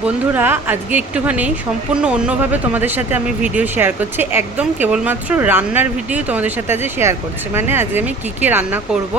বন্ধুরা, আজকে একটুখানি সম্পূর্ণ অন্যভাবে তোমাদের সাথে আমি ভিডিও শেয়ার করছি। একদম কেবলমাত্র রান্নার ভিডিও তোমাদের সাথে আজকে শেয়ার করছি। মানে আজকে আমি কী কী রান্না করব,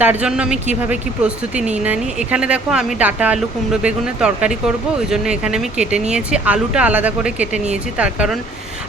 তার জন্য আমি কীভাবে কি প্রস্তুতি নিই না নিই এখানে দেখো, আমি ডাটা আলু, কুমড়ো বেগুনের তরকারি করব, ওই জন্য এখানে আমি কেটে নিয়েছি। আলুটা আলাদা করে কেটে নিয়েছি, তার কারণ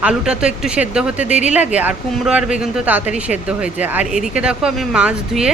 আলুটা তো একটু সেদ্ধ হতে দেরি লাগে, আর কুমড়ো আর বেগুন তো তাড়াতাড়ি সেদ্ধ হয়ে যায়। আর এদিকে দেখো, আমি মাছ ধুয়ে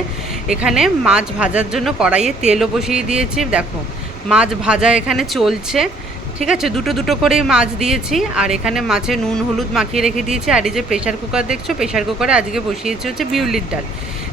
এখানে মাছ ভাজার জন্য কড়াইয়ে তেলও বসিয়ে দিয়েছি, দেখো। মাছ ভাজা এখানে চলছে। ঠিক আছে, দুটো দুটো করেই মাছ দিয়েছি। আর এখানে মাছে নুন, হলুদ মাখিয়ে রেখে দিয়েছি। আর এই যে প্রেশার কুকার দেখছ প্রেশার কুকারে আজকে বসিয়েছি হচ্ছে বিউলির ডাল।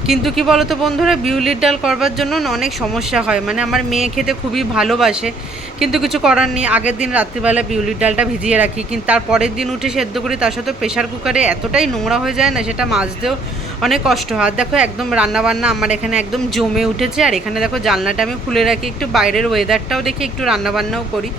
কিন্তু কি বলো তো বন্ধুরা, বিউলির ডাল করবার জন্য অনেক সমস্যা হয়। মানে আমার মেয়ে খেতে খুবই ভালোবাসে। কিন্তু কিছু করার নেই। আগের দিন রাত্রিবেলা বিউলির ডালটা ভিজিয়ে রাখি। কিন্তু তার পরের দিন উঠে সেদ্ধ করি, তার সাথে প্রেশার কুকারে এতটাই নোংরা হয়ে যায় না, সেটা মাছ মাজতেও অনেক কষ্ট হয়। দেখো একদম রান্নাবান্না আমার এখানে একদম জমে উঠেছে। আর এখানে দেখো জানলাটা আমি খুলে রাখি। একটু বাইরের ওয়েদারটাও দেখি, একটু রান্নাবান্নাও করি।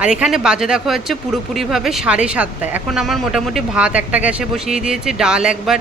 আর এখানে বাজে দেখো হচ্ছে পুরোপুরিভাবে সাড়ে সাতটা এখন আমার মোটামুটি ভাত একটা গ্যাসে বসিয়ে দিয়েছি, ডাল একবার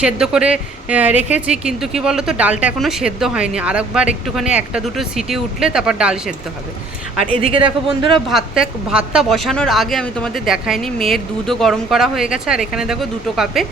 সেদ্ধ করে রেখেছি, কিন্তু কি বলো তো ডালটা এখনও সেদ্ধ হয়নি। আর একবার একটুখানি একটা দুটো সিটি উঠলে তারপর ডাল সেদ্ধ হবে। আর এদিকে দেখো বন্ধুরা, ভাতটা ভাতটা বসানোর আগে আমি তোমাদের দেখাইনি, মেয়ের দুধও গরম করা হয়ে গেছে। আর এখানে দেখো দুটো কাপে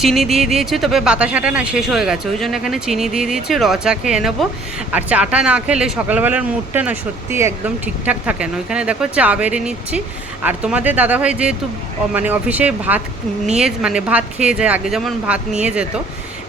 চিনি দিয়ে দিয়েছি, তবে বাতাসাটা না শেষ হয়ে গেছে। ওই জন্য এখানে চিনি দিয়ে দিয়েছি, র চা খেয়ে নেব। আর চাটা না খেলে সকালবেলার মুডটা না সত্যি একদম ঠিকঠাক থাকে না। ওইখানে দেখো চা বেড়ে নিচ্ছি। আর তোমাদের দাদাভাই যেহেতু মানে অফিসে ভাত নিয়ে মানে ভাত খেয়ে যায়, আগে যেমন ভাত নিয়ে যেত,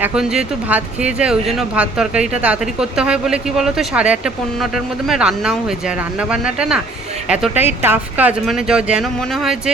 এখন যেহেতু ভাত খেয়ে যায়, ওই জন্য ভাত তরকারিটা তাড়াতাড়ি করতে হয় বলে কি বলো তো সাড়ে আটটা পনেরো নটার মধ্যে মানে রান্নাও হয়ে যায়। রান্না বান্নাটা না এতটাই টাফ কাজ মানে যেন মনে হয় যে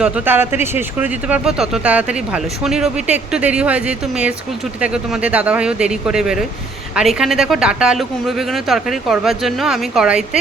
যত তাড়াতাড়ি শেষ করে দিতে পারব, তত তাড়াতাড়ি ভালো। শনি রবিটা একটু দেরি হয়, যেহেতু মেয়ের স্কুল ছুটি থাকে, তোমাদের দাদাভাইও দেরি করে বেরোয়। আর এখানে দেখো ডাটা আলু, কুমড়ো বেগুনের তরকারি করবার জন্য আমি কড়াইতে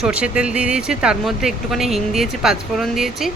সর্ষে তেল দিয়ে দিয়েছি, তার মধ্যে একটুখানি হিং দিয়েছি, পাঁচফোড়ন দিয়েছি,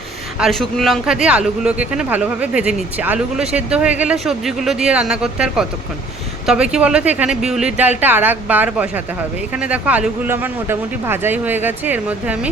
আর শুকনো লঙ্কা দিয়ে আলুগুলোকে এখানে ভালোভাবে ভেজে নিচ্ছি। আলুগুলো সেদ্ধ হয়ে গেলে সবজিগুলো দিয়ে রান্না করতে আর কতক্ষণ? তবে কি বলো তো এখানে বিউলির ডালটা আর একবার বসাতে হবে। এখানে দেখো আলুগুলো আমার মোটামুটি ভাজাই হয়ে গেছে। এর মধ্যে আমি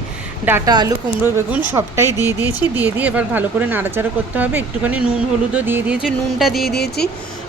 ডাটা, আলু, কুমড়ো, বেগুন সবটাই দিয়ে দিয়েছি। দিয়ে দিয়ে এবার ভালো করে নাড়াচাড়া করতে হবে। একটুখানি নুন, হলুদও দিয়ে দিয়েছি। নুনটা দিয়ে দিয়েছি।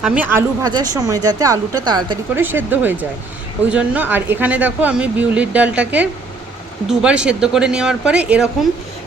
আমি আলু ভাজার সময় যাতে আলুটা তাড়াতাড়ি করে সেদ্ধ হয়ে যায়। ওই জন্য, আর এখানে দেখো আমি বিউলির ডালটাকে দুবার সেদ্ধ করে নেওয়ার পরে এরকম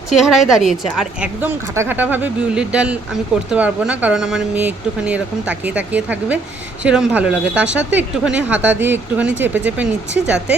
চেহারায় দাঁড়িয়েছে। আর একদম ঘাটা ঘাটাভাবে বিউলির ডাল আমি করতে পারব না, কারণ আমার মেয়ে একটুখানি এরকম তাকিয়ে তাকিয়ে থাকবে সেরকম ভালো লাগে। তার সাথে একটুখানি হাতা দিয়ে একটুখানি চেপে চেপে নিচ্ছি যাতে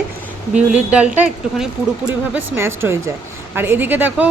বিউলির ডালটা একটুখানি পুরোপুরিভাবে স্ম্যাশড হয়ে যায়। আর এদিকে দেখো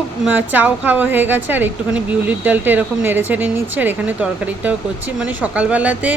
চাও খাওয়া হয়ে গেছে, আর একটুখানি বিউলির ডালটা এরকম নেড়ে ছেড়ে নিচ্ছে, আর এখানে তরকারিটাও করছি। মানে সকালবেলাতে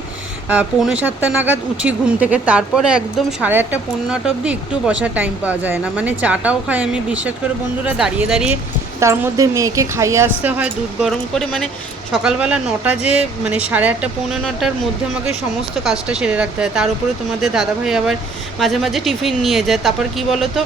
পৌনে সাতটা নাগাদ উঠি ঘুম থেকে, তারপরে একদম সাড়ে আটটা পনেরো নটা অবধি একটু বসার টাইম পাওয়া যায় না। মানে চাটাও খাই আমি বিশ্বাস করে বন্ধুরা দাঁড়িয়ে দাঁড়িয়ে তার মধ্যে মেয়েকে খাইয়ে আসতে হয়, দুধ গরম করে। মানে সকালবেলা নটা যে মানে সাড়ে আটটা, পৌনে নটার মধ্যে আমাকে সমস্ত কাজটা সেরে রাখতে হয়। তার উপরে তোমাদের দাদাভাই আবার মাঝে মাঝে টিফিন নিয়ে যায়। তারপর কি বলো তো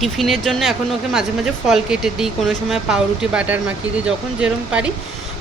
টিফিনের জন্য এখন ওকে মাঝে মাঝে ফল কেটে দিই। কোনো সময় পাউরুটি, বাটার মাখিয়ে দিই। যখন যেরকম পারি,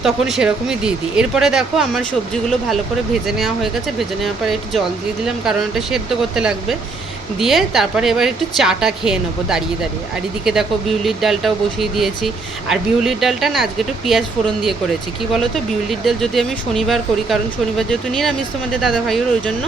তখন সেরকমই দিয়ে দিই। এরপরে দেখো, আমার সবজিগুলো ভালো করে ভেজে নেওয়া হয়ে গেছে। ভেজে নেওয়ার পরে একটু জল দিয়ে দিলাম, কারণ এটা সেদ্ধ করতে লাগবে। দিয়ে তারপরে এবার একটু চাটা খেয়ে নেব দাঁড়িয়ে দাঁড়িয়ে। আর এদিকে দেখো বিউলির ডালটাও বসিয়ে দিয়েছি। আর বিউলির ডালটা না আজকে একটু পেঁয়াজ ফোড়ন দিয়ে করেছি। কি বলো তো বিউলির ডাল যদি আমি শনিবার করি, কারণ শনিবার যেহেতু নিরামিষ তোমাদের দাদা ভাইয়ের ওই জন্য,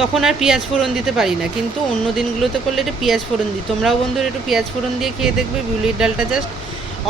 তখন আর পেঁয়াজ ফোড়ন দিতে পারি না। কিন্তু অন্য দিনগুলোতে করলে একটু পেঁয়াজ ফোড়ন দিই। তোমরাও বন্ধুরা একটু পেঁয়াজ ফোড়ন দিয়ে খেয়ে দেখবে বিউলির ডালটা জাস্ট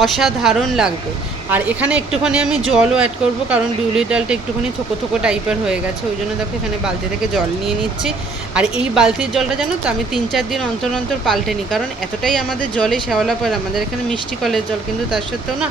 অসাধারণ লাগবে। আর এখানে একটুখানি আমি জলও অ্যাড করব, কারণ বিউলির ডালটা একটুখানি থোকো থোকো টাইপের হয়ে গেছে, ওই জন্য দেখো এখানে বালতি থেকে জল নিয়ে নিচ্ছি। আর এই বালতির জলটা জানো তো, আমি তিন চার দিন অন্তর অন্তর পাল্টে নিই কারণ এতটাই আমাদের জলে শ্যাওলা পড়ে, আমাদের এখানে মিষ্টি কলের জল, কিন্তু তার সত্ত্বেও না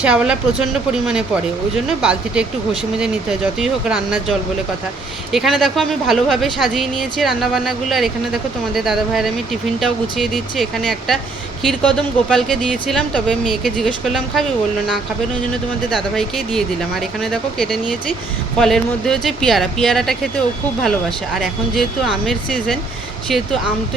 শ্যাওলা প্রচণ্ড পরিমাণে পড়ে, ওই জন্য বালতিটা একটু ঘষে মেজে নিতে হয়, যতই হোক রান্নার জল বলে কথা। এখানে দেখো আমি ভালোভাবে সাজিয়ে নিয়েছি রান্নাবান্নাগুলো, আর এখানে দেখো তোমাদের দাদা ভাইয়ের আমি টিফিনটাও গুছিয়ে দিচ্ছি। এখানে একটা ক্ষীরকদম গোপালকে দিয়েছিলাম, তবে মেয়েকে জিজ্ঞেস করলাম, খাবি? বলল, না খাবে না ওই জন্য তোমাদের দাদাভাইকেই দিয়ে দিলাম। আর এখানে দেখো কেটে নিয়েছি ফলের মধ্যে হচ্ছে পেয়ারা, পেয়ারাটা খেতে ও খুব ভালোবাসে। আর এখন যেহেতু আমের সিজন সেহেতু আম তো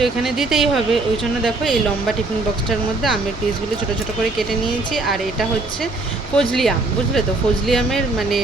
এখানে দিতেই হবে, ওই জন্য দেখো এই লম্বা টিফিন বক্সটার মধ্যে আমের পিসগুলো ছোটো ছোটো করে কেটে নিয়েছি। আর এটা হচ্ছে ফজলি আম, বুঝলে তো? ফজলি আমের মানে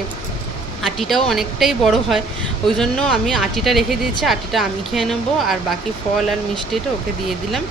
আটিটাও অনেকটাই বড় হয়। ওই জন্য আমি আটিটা রেখে দিয়েছি, আটিটা আমি খেয়ে নেব আর বাকি ফল আর মিষ্টিটা ওকে দিয়ে দিলাম।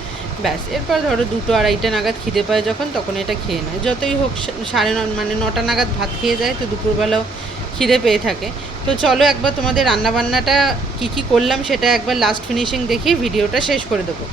ব্যাস, এরপর ধরো দুটো আড়াইটা নাগাদ খিদে পায় যখন, তখন এটা খেয়ে নেয়। যতই হোক সাড়ে ন মানে নটা নাগাদ ভাত খেয়ে যায়, তো দুপুরবেলাও খিদে পেয়ে থাকে। তো চলো একবার তোমাদের রান্নাবান্নাটা কি কি করলাম সেটা একবার লাস্ট ফিনিশিং দেখিয়ে ভিডিওটা শেষ করে দেবো।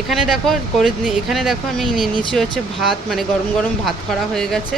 এখানে দেখো, করে এখানে দেখো আমি নিয়ে নিচে হচ্ছে ভাত মানে গরম গরম ভাত করা হয়ে গেছে।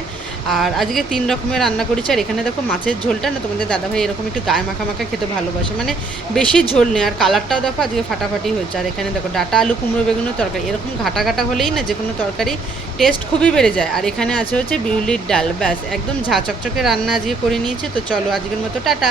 আর আজকে তিন রকমের রান্না করেছি, আর এখানে দেখো মাছের ঝোলটা, না তোমাদের দাদাভাই এরকম একটু গায়ে মাখা মাখা খেতে ভালোবাসে মানে বেশি ঝোল নেই। আর কালারটাও দেখো আজকে ফাটাফাটি হয়েছে। আর এখানে দেখো ডাটা, আলু, কুমড়ো বেগুনের তরকারি, এরকম ঘাটা ঘাটা হলেই না যে কোনো তরকারি টেস্ট খুবই বেড়ে যায়। আর এখানে আছে হচ্ছে বিউলির ডাল, ব্যাস, একদম ঝা চকচকে রান্না আজকে করে নিয়েছি। তো চলো আজকের মতো, টাটা।